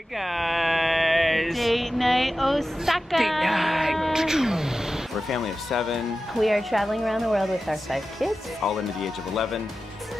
Hey guys. Date night Osaka. Date night. We're a family of seven, We are traveling around the world with our five kids. all under the age of 11.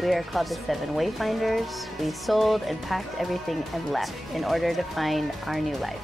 We are called the Seven Wayfinders. We sold and packed everything and left in order to find our new life.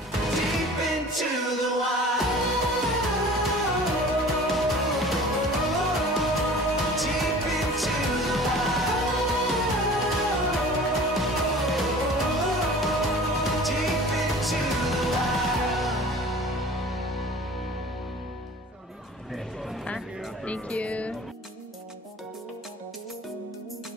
Thank you.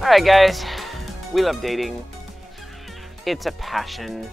All right, guys. We love dating. It's a passion.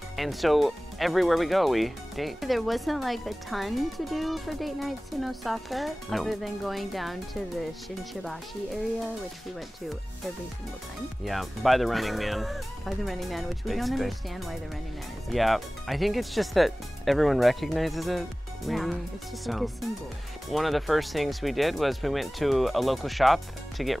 And so everywhere we go, we date. There wasn't like a ton to do for date nights in Osaka No. other than going down to the Shinsaibashi area, which we went to every single time, Yeah, by the Running Man. by the Running Man, which we don't understand why the Running Man is. Yeah, I think it's just that everyone recognizes it. Maybe. Yeah, it's just like a symbol. One of the first things we did was we went to a local shop to get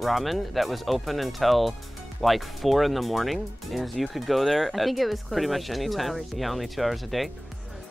ramen that was open until like four in the morning. And you could go there I think it was closed pretty like much any time. Yeah, only two hours a day.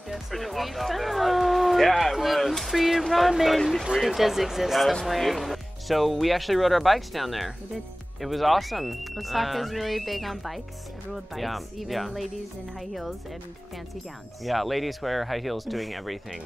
Yeah, it was. Free ramen. It does exist somewhere. So we actually rode our bikes down there. We did. It was awesome. Osaka's Uh, really big on bikes. Everyone bikes, Yeah, even yeah. ladies in high heels and fancy gowns. yeah, ladies wear high heels doing everything.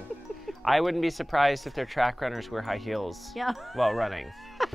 I wouldn't be surprised if their track runners wear high heels Yeah. while running.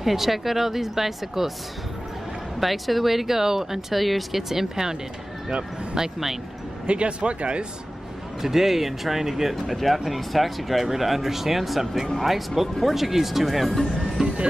Okay, check out all these bicycles. Bikes are the way to go until yours gets impounded, Yep. like mine. Hey, guess what, guys? Today, in trying to get a Japanese taxi driver to understand something, I spoke Portuguese to him.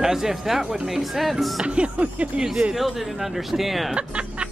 As if that would make sense. he still didn't understand.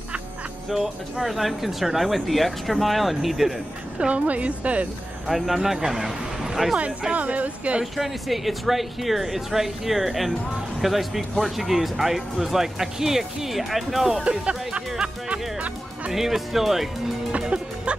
so, as far as I'm concerned, I went the extra mile and he didn't. Tell him what you said. I, I'm not gonna. Come on, tell him it was good. I was trying to say it's right here, it's right here, and because I speak Portuguese, I was like aqui, aqui. I know it's right here, it's right here, and he was still like.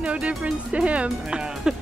No difference to him. Yeah.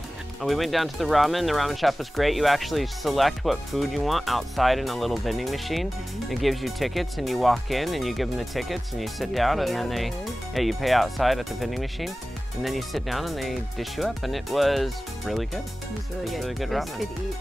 we went down to the ramen. The ramen shop was great. You actually select what food you want outside in a little vending machine. Mm-hmm. It gives you tickets, and you walk in and you give them the tickets, and you sit You down, and then they, there. yeah, you pay outside at the vending machine, and then you sit down and they dish you up, and it was really good. It was really It's good. really good Chris ramen.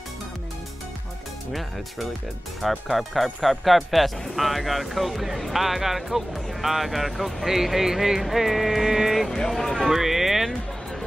Yeah, it's really good. Carb, carb, carb, carb, carb fest. I got a Coke. I got a Coke. I got a Coke. Hey, hey, hey, hey. We're in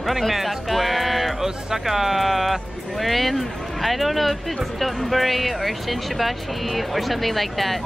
Running Man Osaka. Square, Osaka. We're in, I don't know if it's Dotonbori or Shinsaibashi or something like that,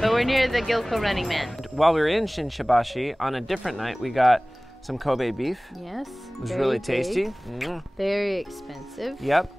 but we're near the Glico Running Man. While we were in Shinsaibashi, on a different night, we got some Kobe beef. Yes. It was really tasty. Mm. Very expensive. Yep.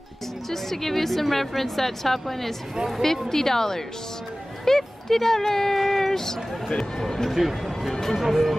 Just to give you some reference, that top one is $50. $50!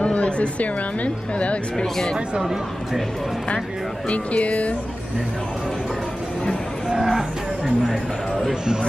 Oh, is this your ramen? Oh, that looks pretty good. Ah, thank you.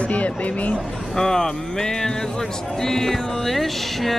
See it, baby. Oh man, this looks delicious.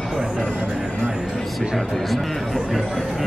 I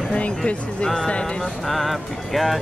think Chris is excited. I forgot.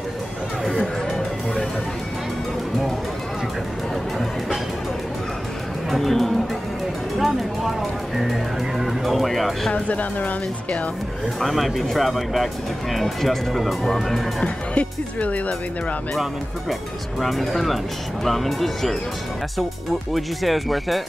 Oh my gosh. How's it on the ramen scale? I might be traveling back to Japan just for the ramen. He's really loving the ramen. Ramen for breakfast, ramen for lunch, ramen dessert. so, w- would you say it was worth it?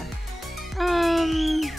Um, I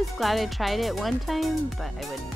was glad I tried it one time, but I wouldn't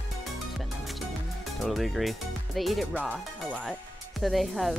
spend that much again. Totally agree. They eat it raw a lot. So they have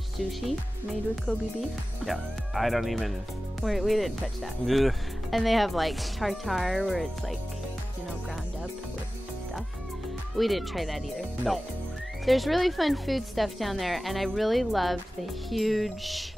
sushi made with Kobe beef. Yeah, I don't even. Where we didn't touch that. Ugh. And they have like tartar where it's like, you know, ground up with stuff. We didn't try that either. No. But there's really fun food stuff down there, and I really loved the huge.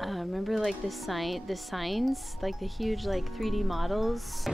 Uh, remember like the sign, the signs, like the huge like 3D models.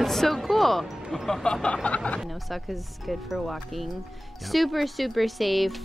It's so cool. Know, Osaka's good for walking. Super, super safe.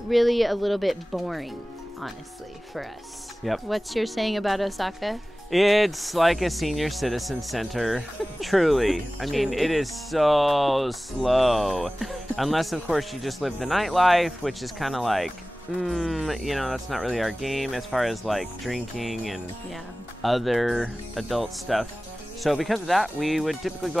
Really a little bit boring. honestly, for us. Yep. What's your saying about Osaka? It's like a senior citizen center, truly. I mean, it is so slow. Unless, of course, you just live the nightlife, which is kind of like, mm, you know, that's not really our game as far as like drinking and Yeah. other adult stuff. So, because of that, we would typically go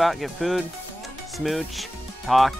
out and get food, smooch, talk,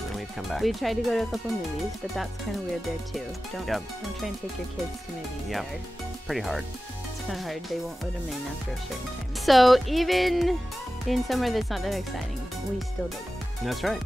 and then we'd come back. We tried to go to a couple movies, but that's kind of weird there too. Don't Yep. don't try and take your kids to movies Yep. there. Pretty hard. It's kind of hard. They won't let them in after a certain time. So even in summer that's not that exciting, we still did. That's right.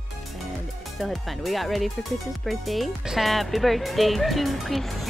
And still had fun. We got ready for Chris's birthday. Happy birthday to Chris.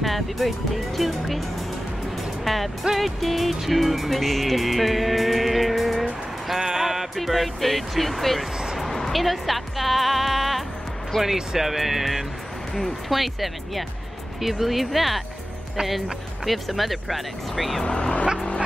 Happy birthday to Chris. Happy birthday to, To me. Christopher. Happy birthday to Chris. In Osaka. 27. Mm, 27, yeah. If you believe that, then we have some other products for you.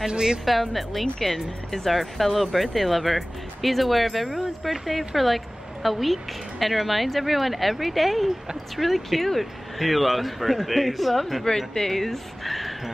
and we found that Lincoln is our fellow birthday lover. He's aware of everyone's birthday for like a week and reminds everyone every day. It's really cute. He loves birthdays. he loves birthdays.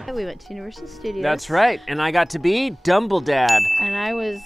we went to Universal Studios. That's right. And I got to be Dumbledad. And I was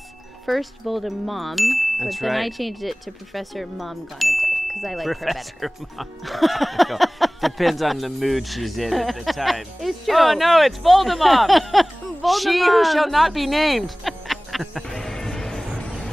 first billed a mom, That's but then I changed it to Professor Mom Gonagle because I like her better. Professor Mom. Depends on the mood she's in at the time. It's oh, true. Oh no, it's Voldemort! Voldemort. She who shall not be named.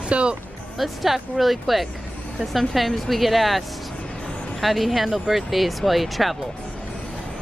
So let's talk really quick because sometimes we get asked, how do you handle birthdays while you travel?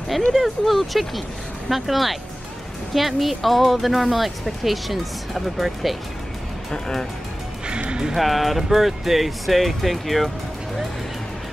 And it is a little tricky, not gonna lie. You can't meet all the normal expectations of a birthday. Uh-uh. You had a birthday, say thank you.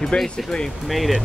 You basically made it.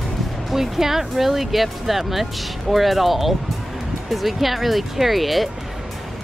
We can't really gift that much or at all because we can't really carry it.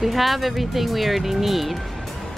We have everything we already need,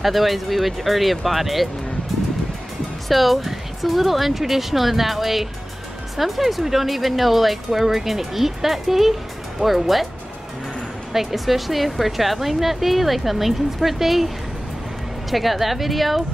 otherwise, we would already have bought it. So it's a little untraditional in that way. Sometimes we don't even know like where we're gonna eat that day or what. Like especially if we're traveling that day, like on Lincoln's birthday. Check out that video.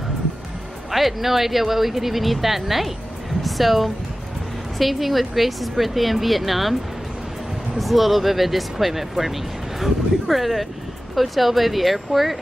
I had no idea what we could even eat that night. So same thing with Grace's birthday in Vietnam. It was a little bit of a disappointment for me. we were at a hotel by the airport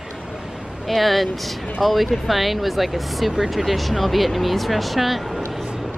and all we could find was like a super traditional Vietnamese restaurant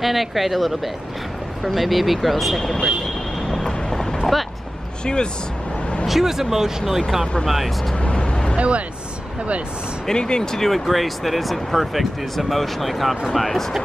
and I cried a little bit for my baby girl's second birthday. But She was she was emotionally compromised. I was, I was. Anything to do with Grace that isn't perfect is emotionally compromised.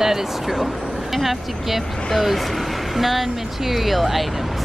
That is true. I have to gift those non-material items.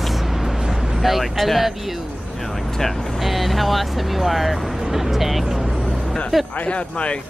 Yeah, Like, like I love you Yeah, like tech. and how awesome you are, not tank. I had my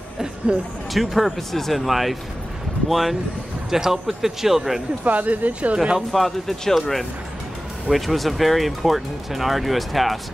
two purposes in life. One, to help with the children, Father the children. to help father the children, which was a very important and arduous task.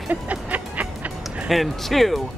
and two,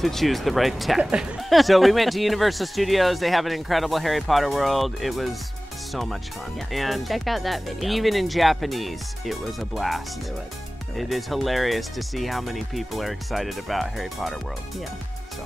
to choose the right tech. so we went to Universal Studios. They have an incredible Harry Potter world. It was so much fun. Yeah, and check out that video. even in Japanese, it was a blast. There was. It is hilarious to see how many people are excited about Harry Potter World. Yeah. So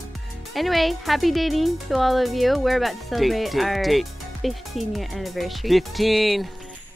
Anyway, happy dating to all of you. We're about to celebrate date, date, our date. 15 year anniversary. 15.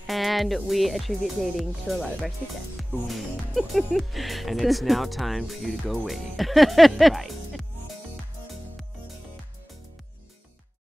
and we attribute dating to a lot of our success. Ooh. and it's now time for you to go away. Bye.